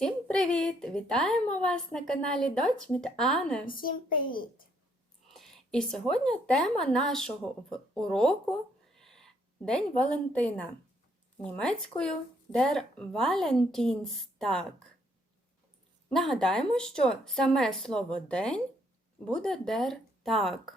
Всім привіт! Вітаємо вас на каналі Dutch mit Anne. Всім привіт! І сьогодні тема нашого уроку День Валентина. Німецькою Der Valentinstag. Нагадаємо, що саме слово день буде der Tag.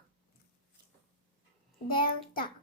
Де так?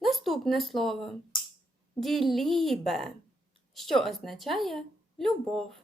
Наступне слово Die Liebe, що означає любов.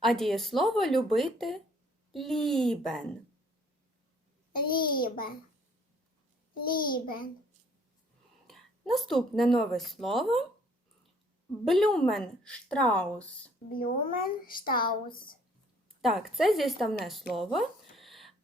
А дієслово любити lieben. Лібе. Лібен. Наступне нове слово Blumenstrauß. Блюмен штаус. Так, це зіставне слово.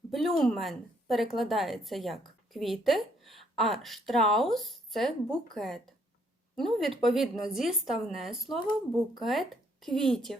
Blumen перекладається як квіти, а штраус це букет. Ну, відповідно, зіставне слово букет квітів.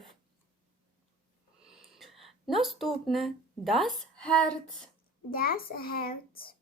Наступне das Herz. Das Herz.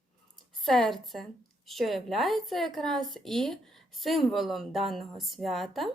серце, що є якраз і символом даного свята,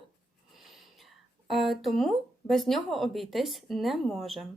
Е, тому без нього обійтись не можемо.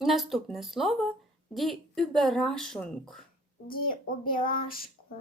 Наступне слово die Überraschung. Ді обілашку.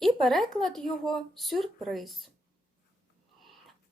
І переклад його сюрприз.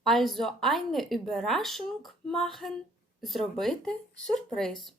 Also eine Überraschung machen – зробити сюрприз.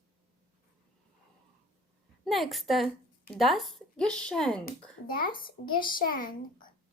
Next. Das Geschenk. Das Geschenk.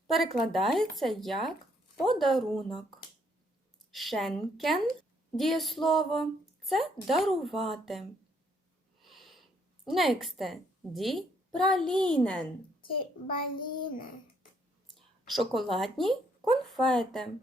перекладається як подарунок. Шенкен дієслово це дарувати. Next. Die Pralinen. Ді баліни. Шоколадні конфети.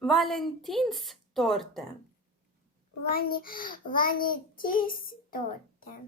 Валентінс-торте. Вані, вані тісторте.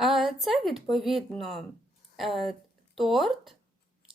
Е, Це, відповідно, е, торт,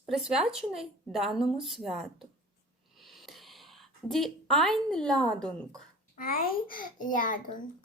присвячений даному святу. Die Einladung лядунг.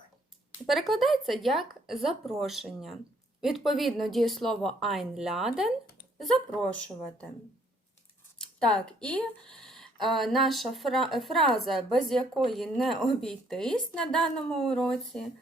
перекладається як запрошення. Відповідно, дієслово einladen – запрошувати. Так, і е, наша фра- фраза, без якої не обійтись на даному уроці,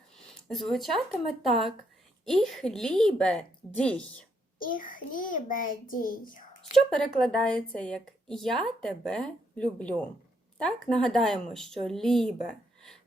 звучатиме так: Ich liebe dich. І хлібе дій. що перекладається як Я тебе люблю. Так, нагадаємо, що лібе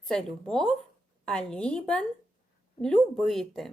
це любов, а лібен любити.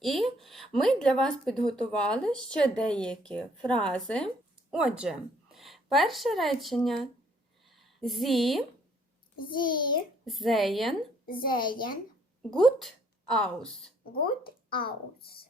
І ми для вас підготували ще деякі фрази. Отже, перше речення Sie Зі sehen зеєн. gut aus. Гуд аус.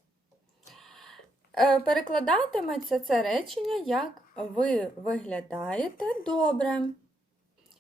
Е, Перекладатиметься це речення як ви виглядаєте добре.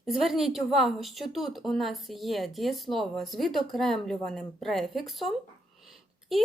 Зверніть увагу, що тут у нас є дієслово з відокремлюваним префіксом, і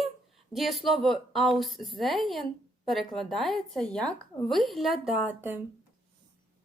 дієслово aussehen перекладається як виглядати.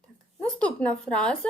Так. Наступна фраза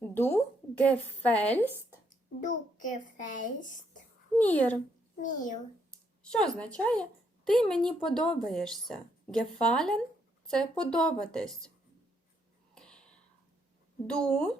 Du gefällst Дуке фейст. mir. Міл. Що означає ти мені подобаєшся. Gefallen – це подобатись. Du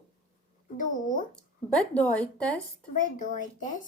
Ду. bedeutest Bedeutet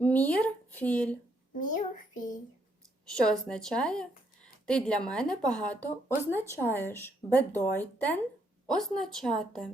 mir viel, mir що означає ти для мене багато означаєш. Bedeuten – означати.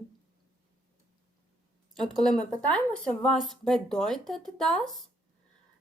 От коли ми питаємося, was bedeutet das?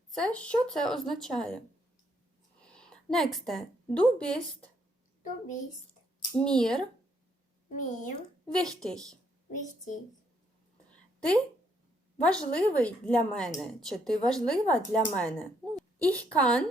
Це що це означає? Next. Du bist Du bist mir mir wichtig. wichtig. Ти важливий для мене, чи ти важлива для мене. Ну, Ich kann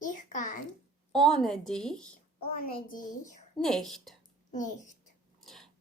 Ich kann ohne dich ohne dich nicht. nicht.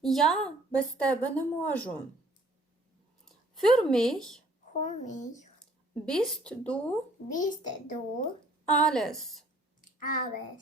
Я без тебе не можу. Für mich Für mich bist du bist du alles. alles.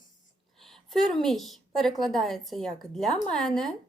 Für mich перекладається як для мене.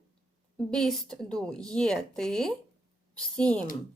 Bist du є ти всім.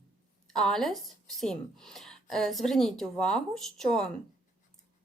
Alles всім. Е, Зверніть увагу, що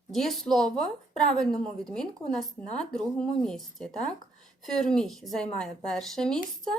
Дієслово в правильному відмінку у нас на другому місці. Так? Mich займає перше місце.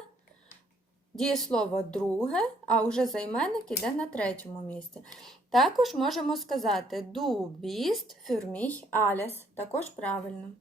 Дієслово друге, а вже займенник іде на третьому місці. Також можемо сказати Du bist für mich alles. Також правильно.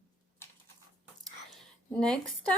Next.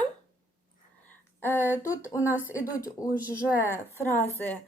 Е, Тут у нас ідуть уже фрази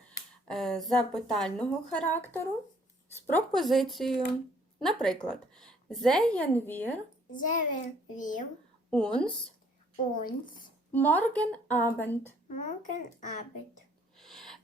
запитального характеру з пропозицією. Наприклад, sehen wir Sehen wir uns uns morgen Abend. morgen Abend.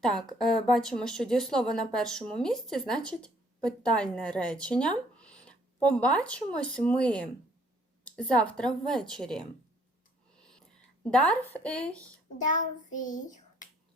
Так, е, бачимо, що дієслово на першому місці значить питальне речення. Побачимось ми завтра ввечері. Darf ich Darf ich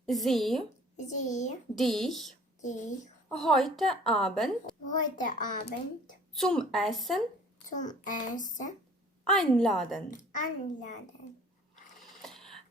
Sie Sie dich dich heute Abend heute Abend zum Essen zum Essen einladen? einladen?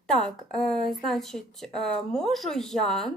Так, е, значить, е, можу я,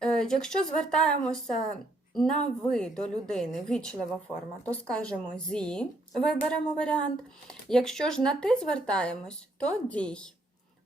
е, якщо звертаємося на ви до людини, вічлива форма, то скажемо зі, виберемо варіант. Якщо ж на ти звертаємось, то дій.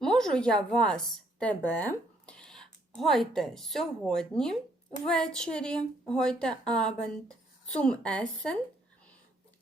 Можу я вас, тебе, гойте сьогодні, ввечері, гойте абенд, zum Essen,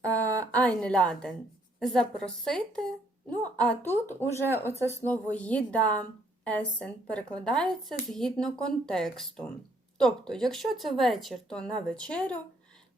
е, einladen, запросити. Ну, а тут уже оце слово їда, есен перекладається згідно контексту. Тобто, якщо це вечір, то на вечерю,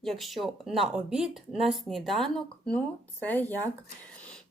якщо на обід, на сніданок, ну, це як,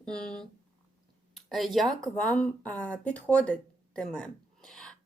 е, як вам а, підходитиме.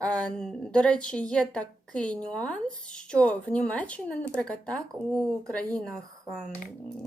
Е, До речі, є такий нюанс, що в Німеччині, наприклад, так, у країнах ем,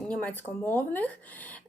німецькомовних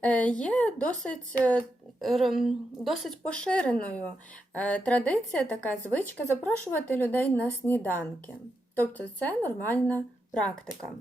е, є досить, е, досить поширеною традиція, така звичка запрошувати людей на сніданки. Тобто це нормальна практика.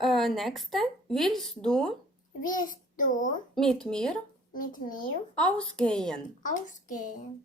Next. Willst du Willst du mit mir mit mir ausgehen? ausgehen?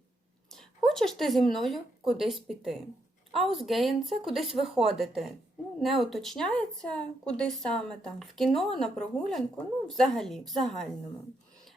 Хочеш ти зі мною кудись піти? Ausgehen – це кудись виходити. Ну, не уточняється, куди саме там, в кіно, на прогулянку, ну, взагалі, в загальному.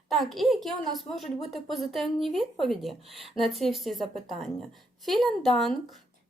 Так, і які у нас можуть бути позитивні відповіді на ці всі запитання? Vielen Dank,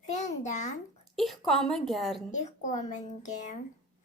Vielen Dank, ich komme gern. ich komme gern.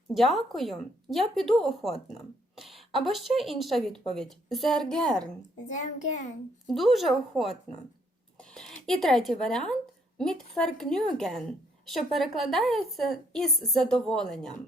Дякую, я піду охотно. Або ще інша відповідь sehr gern. Sehr gern. Дуже охотно. І третій варіант mit Vergnügen, що перекладається із задоволенням.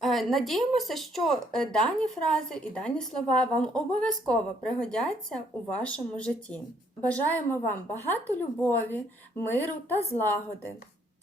Е, Надіємося, що е, дані фрази і дані слова вам обов'язково пригодяться у вашому житті. Бажаємо вам багато любові, миру та злагоди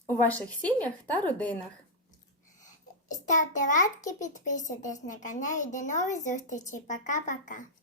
у ваших сім'ях та родинах. Ставте лайки, підписуйтесь на канал і до нових зустрічей. Пока-пока.